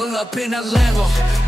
Pull up in a Lambo,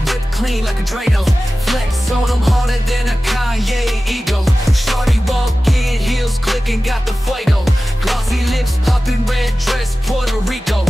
whip clean like a Drano Flex on them harder than a Kanye ego. Shorty walk in, heels clicking, got the fuego. Glossy lips popping, red dress, Puerto Rico.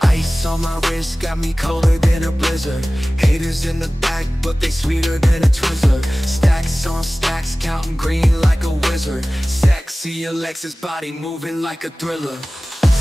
Ice on my wrist got me colder than a blizzard. Haters in the back, but they sweeter than a Twizzler. Stacks on stacks, counting green like a wizard. Sexy Alexis body moving like a thriller.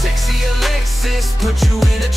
Sexy Alexis, put you in a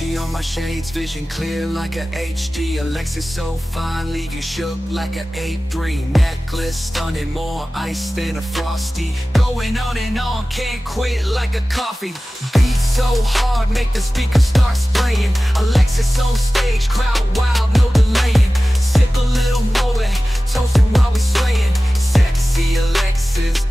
Gucci on my shades, vision clear like a HD Alexis so fine, leave you shook like an A3 Necklace stunning, more ice than a frosty. Going on and on, can't quit like a coffee. Beat so hard, make the speakers start spraying Alexis on stage, crowd wild, no delaying. Sip a little more, toasting while we swaying. Sexy Alexis,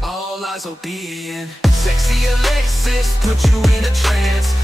all eyes will be in. Sexy Alexis, put you in a trance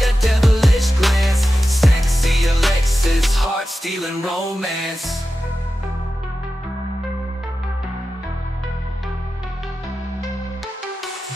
that devilish glance Sexy Alexis, heart stealing romance.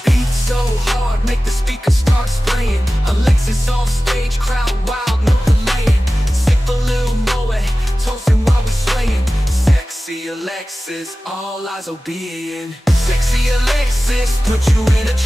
Beat so hard, make the speakers start spraying Alexis on stage, crowd wild, no delaying. Sip a little more, toasting while we swaying Sexy Alexis, all eyes be Sexy Alexis, put you in a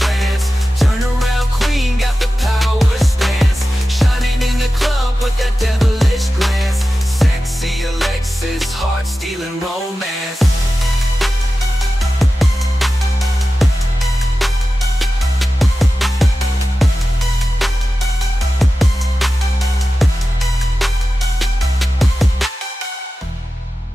feeling romantic.